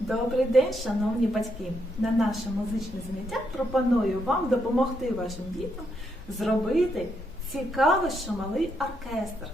Добрий день, шановні батьки! На наше музичне заняття пропоную вам допомогти вашим дітям зробити цікавий шумовий оркестр.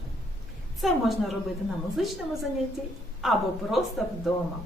Це можна робити на музичному занятті або просто вдома.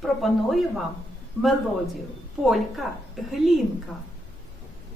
Пропоную вам мелодію Полька Глінка.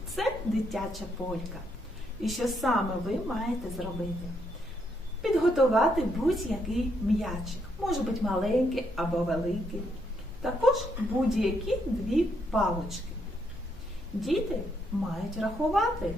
Це дитяча полька. І що саме ви маєте зробити? Підготувати будь-який м'ячик. Може бути маленький або великий. Також будь-які дві палочки. Діти мають рахувати.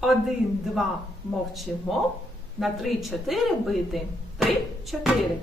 Один, два, мовчимо. На три-чотири бити. Три-чотири.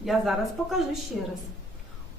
Я зараз покажу ще раз.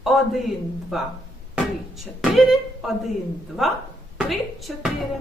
Один, два, три, чотири. Один, два, три, чотири.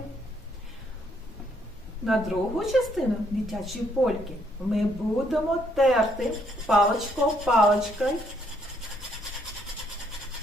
На другу частину дитячої польки ми будемо терти паличко паличкою.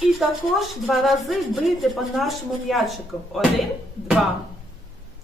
І також два рази бити по нашому м'ячику. Один, два.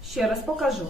Ще раз покажу.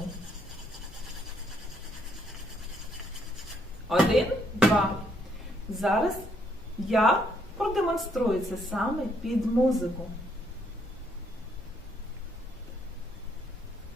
Один, два. Зараз я продемонструю це саме під музику.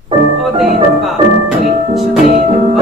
Один, два, три, чотири.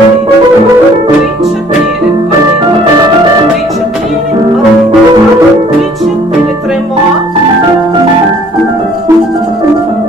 Тримо.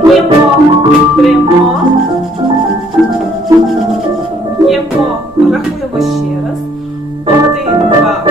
П'ємо. Тримо. П'ємо. Рахуємо ще раз. Один, два,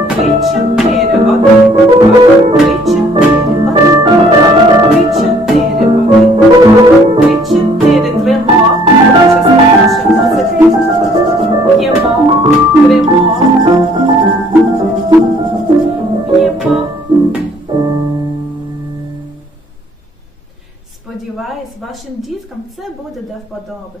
Сподіваюсь, вашим діткам це буде до вподоби.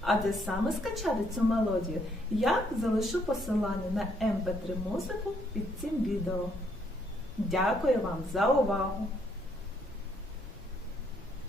А де саме скачати цю мелодію, я залишу посилання на mp3 музику під цим відео. Дякую вам за увагу!